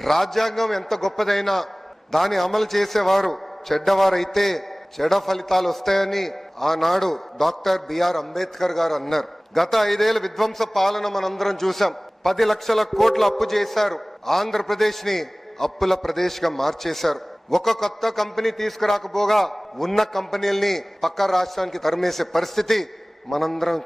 రాజ్యాంగం ఎంత గొప్పదైనా దాన్ని అమలు చేసేవారు చెడ్డవారైతే చెడ ఫలితాలు వస్తాయని ఆనాడు డాక్టర్ బిఆర్ అంబేద్కర్ గారు అన్నారు. గత ఐదేళ్ళ విధ్వంస పాలన మనందరం చూసాం పది లక్షల కోట్ల అప్పు చేశారు. ఆంధ్రప్రదేశ్ని అప్పుల ప్రదేశ్గా మార్చేశారు. ఒక కొత్త కంపెనీ తీసుకురాకపోగా ఉన్న కంపెనీల్ని పక్క రాష్ట్రానికి తరిమేసే పరిస్థితి మనందరం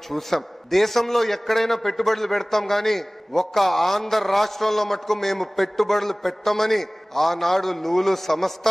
చూసాం. దేశంలో ఎక్కడైనా పెట్టుబడులు పెడతాం గాని ఒక్క ఆంధ్ర రాష్ట్రంలో మటుకు మేము పెట్టుబడులు పెట్టమని ఆనాడు లూలు సంస్థ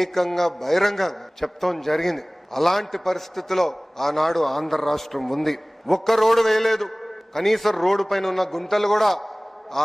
ఏకంగా బహిరంగంగా చెప్తాం జరిగింది. అలాంటి పరిస్థితిలో ఆనాడు ఆంధ్ర రాష్ట్రం ఉంది. ఒక్క రోడ్డు వేయలేదు. కనీసం రోడ్డు పైన ఉన్న గుంటలు కూడా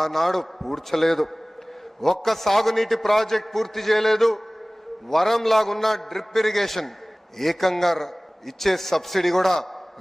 ఆనాడు పూడ్చలేదు. ఒక్క సాగునీటి ప్రాజెక్ట్ పూర్తి చేయలేదు. వరం లాగున్న డ్రిప్ ఇరిగేషన్ ఏకంగా ఇచ్చే సబ్సిడీ కూడా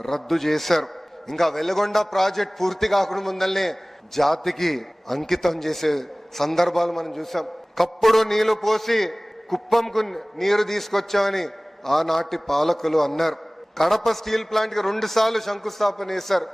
రద్దు చేశారు. ఇంకా వెలుగొండ ప్రాజెక్ట్ పూర్తి కాకుండా ముందల్నే జాతికి అంకితం చేసే సందర్భాలు మనం చూసాం. కప్పుడు నీళ్ళు పోసి కుప్పంకు నీరు తీసుకొచ్చామని ఆనాటి పాలకులు అన్నారు. కడప స్టీల్ ప్లాంట్కి రెండు సార్లు శంకుస్థాపన చేశారు.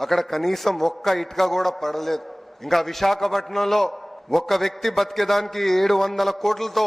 అక్కడ కనీసం ఒక్క ఇటుక కూడా పడలేదు. ఇంకా విశాఖపట్నంలో ఒక్క వ్యక్తి బతికేదానికి ఏడు వందల కోట్లతో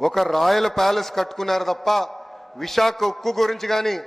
ఒక రాయల ప్యాలెస్ కట్టుకున్నారు తప్ప విశాఖ ఉక్కు గురించి కానీ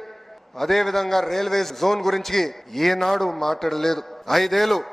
అదేవిధంగా రైల్వే జోన్ గురించి ఏనాడు మాట్లాడలేదు. ఐదేళ్ళు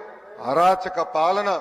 అరాచక పాలన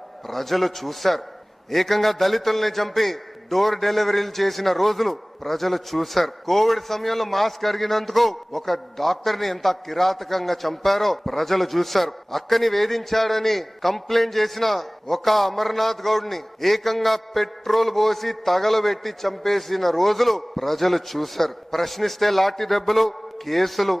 ప్రజలు చూశారు. ఏకంగా దళితుల్ని చంపి డోర్ డెలివరీలు చేసిన రోజులు ప్రజలు చూశారు. కోవిడ్ సమయంలో మాస్క్ అరిగినందుకు ఒక డాక్టర్ని ఎంత కిరాతకంగా చంపారో ప్రజలు చూశారు. అక్కని వేధించాడని కంప్లైంట్ చేసిన ఒక అమర్నాథ్ గౌడ్ని ఏకంగా పెట్రోల్ పోసి తగలబెట్టి చంపేసిన రోజులు ప్రజలు చూశారు. ప్రశ్నిస్తే లాఠీ దెబ్బలు కేసులు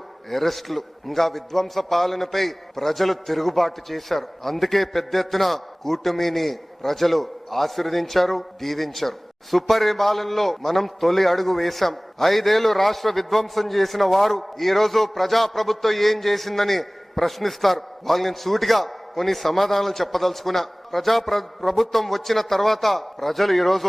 అరెస్టులు ఇంకా విధ్వంస పాలనపై ప్రజలు తిరుగుబాటు చేశారు. అందుకే పెద్ద ఎత్తున కూటమిని ప్రజలు ఆశీర్వదించారు దీవించారు. సుపరిపాలనలో మనం తొలి అడుగు వేశాం. ఐదేళ్ళు రాష్ట్ర విధ్వంసం చేసిన వారు ఈ రోజు ప్రజా ప్రభుత్వం ఏం చేసిందని ప్రశ్నిస్తారు. వాళ్ళని సూటిగా కొన్ని సమాధానాలు చెప్పదలుచుకున్నా. ప్రజా ప్రభుత్వం వచ్చిన తర్వాత ప్రజలు ఈ రోజు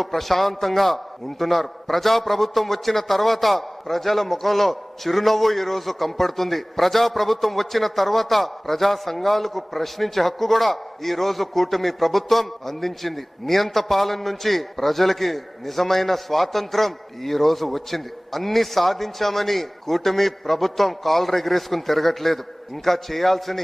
ప్రశాంతంగా ఉంటున్నారు. ప్రజా ప్రభుత్వం వచ్చిన తర్వాత ప్రజల ముఖంలో చిరునవ్వు ఈరోజు కంపడుతుంది. ప్రజా ప్రభుత్వం వచ్చిన తర్వాత ప్రజా సంఘాలకు ప్రశ్నించే హక్కు కూడా ఈ రోజు కూటమి ప్రభుత్వం అందించింది. నియంత పాలన నుంచి ప్రజలకి నిజమైన స్వాతంత్రం ఈ రోజు వచ్చింది. అన్ని సాధించామని కూటమి ప్రభుత్వం కాల్ రెగరేసుకుని తిరగట్లేదు. ఇంకా చేయాల్సిన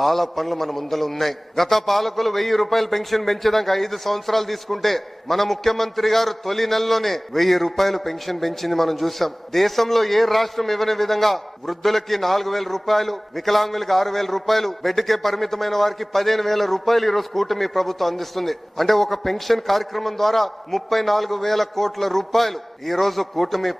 చాలా పనులు మన ముందర ఉన్నాయి. గత పాలకులు వెయ్యి రూపాయలు పెన్షన్ పెంచేదాకా ఐదు సంవత్సరాలు తీసుకుంటే మన ముఖ్యమంత్రి గారు తొలి నెలలోనే వెయ్యి రూపాయలు పెన్షన్ పెంచింది మనం చూసాం. దేశంలో ఏ రాష్ట్రం ఇవ్వని విధంగా వృద్ధులకి నాలుగు వేల రూపాయలు వికలాంగులకి ఆరు వేల రూపాయలు బెడ్కే పరిమితమైన వారికి పదిహేను వేల రూపాయలు ఈ రోజు కూటమి ప్రభుత్వం అందిస్తుంది. అంటే ఒక పెన్షన్ కార్యక్రమం ద్వారా ముప్పై నాలుగు వేల కోట్ల రూపాయలు ఈ రోజు కూటమి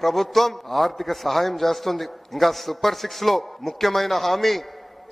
ప్రభుత్వం ఆర్థిక సహాయం చేస్తుంది. ఇంకా సూపర్ సిక్స్లో ముఖ్యమైన హామీ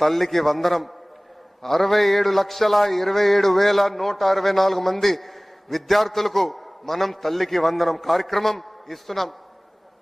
తల్లికి వందనం. అరవై ఏడు లక్షల ఇరవై ఏడు వేల నూట అరవై నాలుగు మంది విద్యార్థులకు మనం తల్లికి వందనం కార్యక్రమం ఇస్తున్నాం.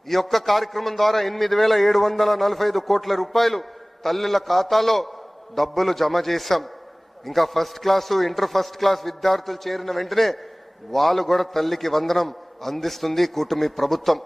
ఈ యొక్క కార్యక్రమం ద్వారా ఎనిమిది వేల ఏడు వందల నలభై ఐదు కోట్ల రూపాయలు తల్లుల ఖాతాలో డబ్బులు జమ చేశాం. ఇంకా first class inter first class విద్యార్థులు చేరిన వెంటనే వాళ్ళు కూడా తల్లికి వందనం అందిస్తుంది కూటమి ప్రభుత్వం.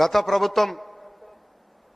గత ప్రభుత్వం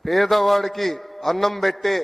పేదవాడికి అన్నం పెట్టే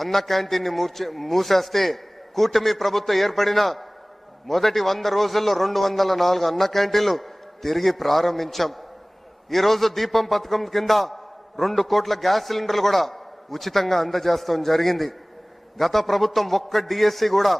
అన్న క్యాంటీన్ని మూర్చే మూసేస్తే కూటమి ప్రభుత్వం ఏర్పడిన మొదటి వంద రోజుల్లో రెండు వందల నాలుగు అన్న క్యాంటీన్లు తిరిగి ప్రారంభించాం. ఈ రోజు దీపం పథకం కింద రెండు కోట్ల గ్యాస్ సిలిండర్లు కూడా ఉచితంగా అందజేస్తాం జరిగింది. గత ప్రభుత్వం ఒక్క డిఎస్సి కూడా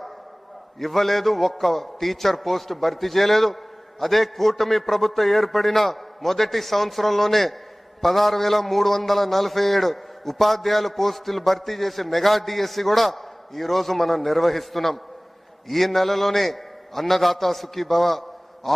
ఇవ్వలేదు ఒక్క టీచర్ పోస్ట్ భర్తీ చేయలేదు. అదే కూటమి ప్రభుత్వం ఏర్పడిన మొదటి సంవత్సరంలోనే పదహారు వేల మూడు వందల నలభై ఏడు ఉపాధ్యాయుల పోస్టులు భర్తీ చేసే మెగా డిఎస్సి కూడా ఈరోజు మనం నిర్వహిస్తున్నాం. ఈ నెలలోనే అన్నదాత సుఖీభవ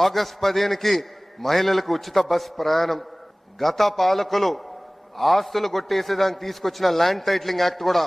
ఆగస్ట్ పదిహేనుకి మహిళలకు ఉచిత బస్ ప్రయాణం. గత పాలకులు ఆస్తులు కొట్టేసేదానికి తీసుకొచ్చిన ల్యాండ్ టైటిలింగ్ యాక్ట్ కూడా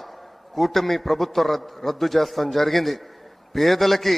కూటమి ప్రభుత్వం రద్దు చేస్తాం జరిగింది. పేదలకి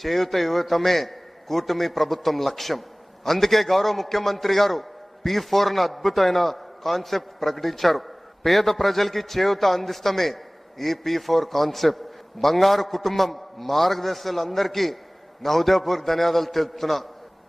చేయుత యువతమే కూటమి ప్రభుత్వం లక్ష్యం. అందుకే గౌరవ ముఖ్యమంత్రి గారు పీ ఫోర్ అన్న అద్భుతమైన కాన్సెప్ట్ ప్రకటించారు. పేద ప్రజలకి చేయుత అందిస్తమే ఈ పీ ఫోర్ కాన్సెప్ట్. బంగారు కుటుంబం మార్గదర్శకులందరికీ నా హృదయపూర్వక ధన్యవాదాలు తెలుపుతున్నా.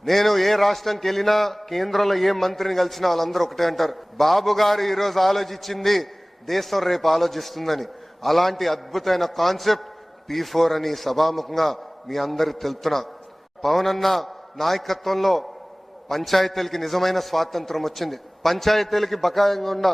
నేను ఏ రాష్ట్రానికి వెళ్ళినా కేంద్రంలో ఏ మంత్రిని కలిసినా వాళ్ళందరూ ఒకటే అంటారు. బాబు గారు ఈరోజు ఆలోచించింది దేశం రేపు ఆలోచిస్తుందని. అలాంటి అద్భుతమైన కాన్సెప్ట్ పీ ఫోర్ అని సభాముఖంగా మీ అందరికి తెలుపుతున్నా. పవన్ అన్న నాయకత్వంలో పంచాయతీలకి నిజమైన స్వాతంత్రం వచ్చింది. పంచాయతీలకి బకాయంగా ఉన్న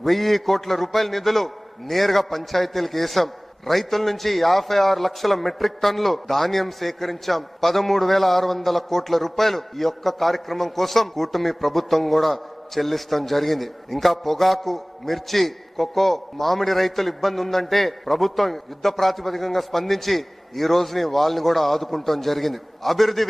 వెయ్యి కోట్ల రూపాయల నిధులు నేరుగా పంచాయతీలకు వేసాం రైతుల నుంచి యాభై ఆరు లక్షల మెట్రిక్ టన్నులు ధాన్యం సేకరించాం. పదమూడు వేల ఆరు వందల కోట్ల రూపాయలు ఈ యొక్క కార్యక్రమం కోసం కూటమి ప్రభుత్వం కూడా చెల్లిస్తాం జరిగింది. ఇంకా పొగాకు మిర్చి కొక్కో మామిడి రైతులు ఇబ్బంది ఉందంటే ప్రభుత్వం యుద్ధ ప్రాతిపదికంగా స్పందించి ఈ రోజుని వాళ్ళని కూడా ఆదుకుంటాం జరిగింది. అభివృద్ధి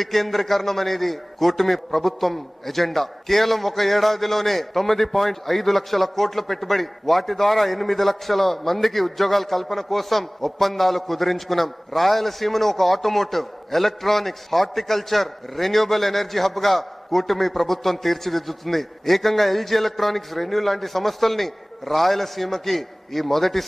వికేంద్రీకరణం అనేది కూటమి ప్రభుత్వం ఎజెండా. కేవలం ఒక ఏడాదిలోనే తొమ్మిది పాయింట్ ఐదు లక్షల కోట్ల పెట్టుబడి వాటి ద్వారా ఎనిమిది లక్షల మందికి ఉద్యోగాల కల్పన కోసం ఒప్పందాలు కుదిరించుకున్నాం. రాయలసీమను ఒక automotive electronics horticulture renewable energy హబ్గా కూటమి ప్రభుత్వం తీర్చిదిద్దుతుంది. ఏకంగా ఎల్జీ ఎలక్ట్రానిక్స్ రెన్యూ లాంటి సంస్థల్ని రాయలసీమకి ఈ మొదటి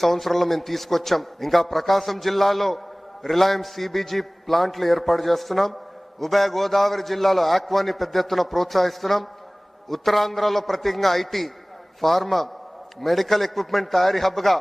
సంవత్సరంలో మేము తీసుకొచ్చాం. ఇంకా ప్రకాశం జిల్లాలో రిలయన్స్ సిబిజీ ప్లాంట్లు ఏర్పాటు చేస్తున్నాం. ఉభయ గోదావరి జిల్లాలో ఆక్వాని పెద్ద ఎత్తున ప్రోత్సహిస్తున్నాం. ఉత్తరాంధ్రలో ప్రత్యేకంగా ఐటీ ఫార్మా మెడికల్ ఎక్విప్మెంట్ తయారీ హబ్గా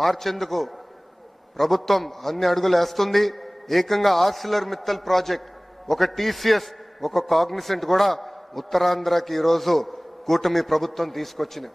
మార్చేందుకు ప్రభుత్వం అన్ని అడుగులు వేస్తుంది. ఏకంగా ఆర్సిలర్ మిత్తల్ ప్రాజెక్ట్ ఒక టీసీఎస్ ఒక కాగ్నిసెంట్ కూడా ఉత్తరాంధ్రకి ఈరోజు కూటమి ప్రభుత్వం తీసుకొచ్చింది.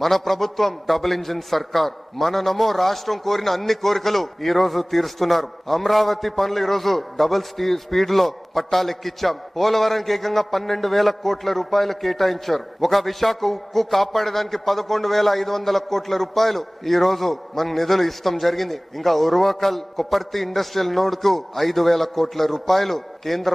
మన ప్రభుత్వం డబుల్ ఇంజిన్ సర్కార్. మన నమో రాష్ట్రం కోరిన అన్ని కోరికలు ఈ రోజు తీరుస్తున్నారు. అమరావతి పనులు ఈ రోజు డబుల్ స్పీడ్లో పట్టాలు ఎక్కించాం పోలవరంకి ఏకంగా పన్నెండు వేల కోట్ల రూపాయలు కేటాయించారు. ఒక విశాఖ ఉక్కు కాపాడడానికి పదకొండు వేల ఐదు వందల కోట్ల రూపాయలు ఈ రోజు మన నిధులు ఇస్తాం జరిగింది. ఇంకా ఉర్వకల్ కొప్పర్తి ఇండస్ట్రియల్ నోడ్కు ఐదు వేల కోట్ల రూపాయలు కేంద్ర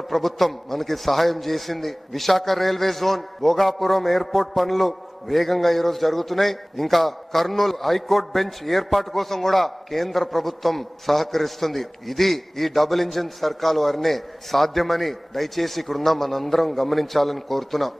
ప్రభుత్వం మనకి సహాయం చేసింది. Visakha railway zone Bhogapuram airport పనులు వేగంగా ఈరోజు జరుగుతున్నాయి. ఇంకా కర్నూలు హైకోర్టు బెంచ్ ఏర్పాటు కోసం కూడా కేంద్ర ప్రభుత్వం సహకరిస్తుంది. ఇది ఈ డబుల్ ఇంజిన్ సర్కార్ వారినే సాధ్యమని దయచేసి ఇక్కడున్న మనందరం గమనించాలని కోరుతున్నాం.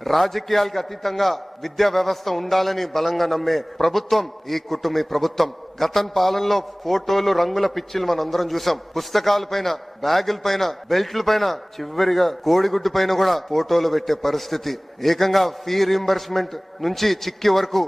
రాజకీయాలకు అతీతంగా విద్యా వ్యవస్థ ఉండాలని బలంగా నమ్మే ప్రభుత్వం ఈ కుటుంబీ ప్రభుత్వం. గతం పాలనలో ఫోటోలు రంగుల పిచ్చిలు మనందరం చూసాం పుస్తకాల పైన బ్యాగుల పైన బెల్ట్ల పైన చివరిగా కోడిగుడ్డు పైన కూడా ఫోటోలు పెట్టే పరిస్థితి. ఏకంగా ఫీ రీంబర్స్మెంట్ నుంచి చిక్కి వరకు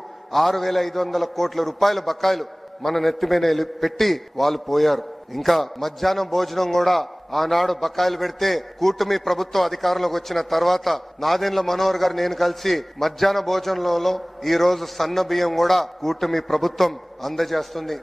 ఆరు వేల ఐదు వందల కోట్ల రూపాయల బకాయిలు మన నెత్తి మీద పెట్టి వాళ్ళు పోయారు. ఇంకా మధ్యాహ్నం భోజనం కూడా ఆనాడు బకాయిలు పెడితే కూటమి ప్రభుత్వం అధికారంలోకి వచ్చిన తర్వాత నాదెండ్ల మనోహర్ గారు నేను కలిసి మధ్యాహ్న భోజనంలో ఈ రోజు సన్న బియ్యం కూడా కూటమి ప్రభుత్వం అందజేస్తుంది.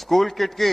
స్కూల్ కిట్కి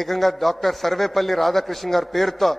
ఏకంగా డాక్టర్ సర్వేపల్లి రాధాకృష్ణ గారి పేరుతో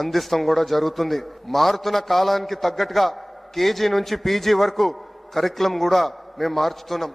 అందిస్తాం కూడా జరుగుతుంది. మారుతున్న కాలానికి తగ్గట్టుగా కేజీ నుంచి పీజీ వరకు కరికులం కూడా మేము మార్చుతున్నాం.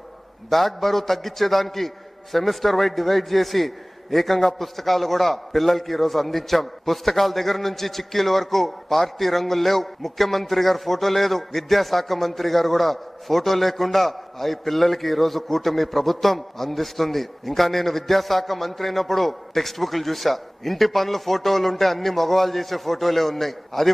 బ్యాగ్ బరువు తగ్గించేదానికి సెమిస్టర్ వైడ్ డివైడ్ చేసి ఏకంగా పుస్తకాలు కూడా పిల్లలకి ఈ రోజు అందించాం. పుస్తకాల దగ్గర నుంచి చిక్కీల వరకు పార్టీ రంగులు లేవు. ముఖ్యమంత్రి గారు ఫోటో లేదు. విద్యాశాఖ మంత్రి గారు కూడా ఫోటో లేకుండా ఆ ఈ పిల్లలకి ఈ రోజు కూటమి ప్రభుత్వం అందిస్తుంది. ఇంకా నేను విద్యాశాఖ మంత్రి అయినప్పుడు టెక్స్ట్ బుక్లు చూసా. ఇంటి పనుల ఫోటోలు ఉంటే అన్ని మగవాళ్ళు చేసే ఫోటోలే ఉన్నాయి. అది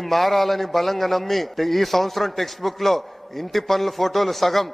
మారాలని బలంగా నమ్మి ఈ సంవత్సరం టెక్స్ట్ బుక్లో ఇంటి పనుల ఫోటోలు సగం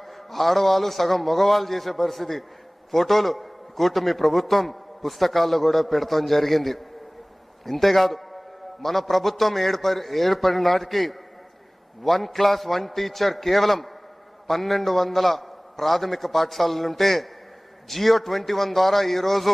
ఆడవాళ్ళు సగం మగవాళ్ళు చేసే పరిస్థితి ఫోటోలు కూటమి ప్రభుత్వం పుస్తకాల్లో కూడా పెడతాం జరిగింది. ఇంతేకాదు మన ప్రభుత్వం ఏడుపడి ఏడుపడి నాటికి వన్ క్లాస్ వన్ టీచర్ కేవలం పన్నెండు వందల ప్రాథమిక పాఠశాలలుంటే జియో ట్వంటీ వన్ ద్వారా ఈరోజు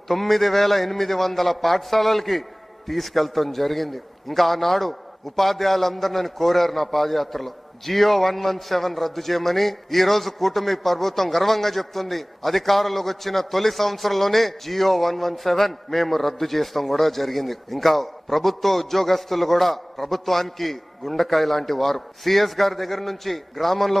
తొమ్మిది వేల ఎనిమిది వందల పాఠశాలలకి తీసుకెళ్తాం జరిగింది. ఇంకా ఆనాడు ఉపాధ్యాయులందరూ నన్ను కోరారు నా పాదయాత్రలో. జియో వన్ వన్ సెవెన్ రద్దు చేయమని ఈ రోజు కూటమి ప్రభుత్వం గర్వంగా చెప్తుంది. అధికారంలోకి వచ్చిన తొలి సంవత్సరంలోనే జియో వన్ వన్ సెవెన్ మేము రద్దు చేస్తాం కూడా జరిగింది. ఇంకా ప్రభుత్వ ఉద్యోగస్తులు కూడా ప్రభుత్వానికి గుండకాయ లాంటి వారు. సిఎస్ గారి దగ్గర నుంచి గ్రామంలో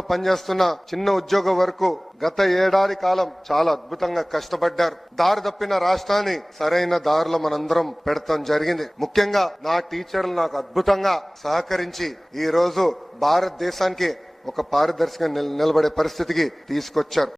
పనిచేస్తున్న చిన్న ఉద్యోగం వరకు గత ఏడాది కాలం చాలా అద్భుతంగా కష్టపడ్డారు. దారి తప్పిన రాష్ట్రాన్ని సరైన దారిలో మనందరం పెడతాం జరిగింది. ముఖ్యంగా నా టీచర్లు నాకు అద్భుతంగా సహకరించి ఈ రోజు భారతదేశానికి ఒక పారదర్శకంగా నిల- నిలబడే పరిస్థితికి తీసుకొచ్చారు.